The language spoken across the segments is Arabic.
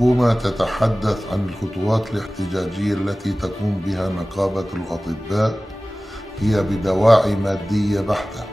الحكومة تتحدث عن الخطوات الاحتجاجية التي تقوم بها نقابة الأطباء هي بدواعي مادية بحتة.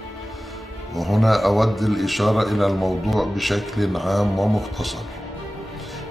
وهنا أود الإشارة إلى الموضوع بشكل عام ومختصر.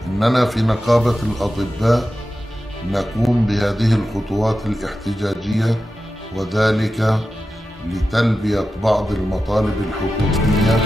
إننا في نقابة الأطباء نقوم بهذه الخطوات الاحتجاجية وذلك لتلبية بعض المطالب الحقوقية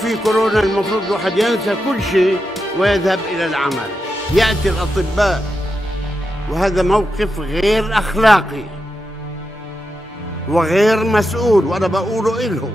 وفي كورونا المفروض الواحد ينسى كل شيء ويذهب إلى العمل. يأتي الأطباء وهذا موقف غير أخلاقي وغير مسؤول وأنا بقوله إله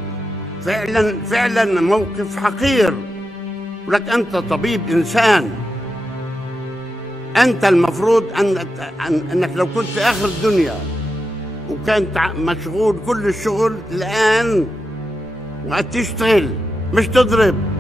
فعلا فعلا موقف حقير. ولك أنت طبيب إنسان. أنت المفروض أن أن- أنك لو كنت في آخر الدنيا وكنت مشغول كل الشغل الآن وقت تشتغل. مش تضرب.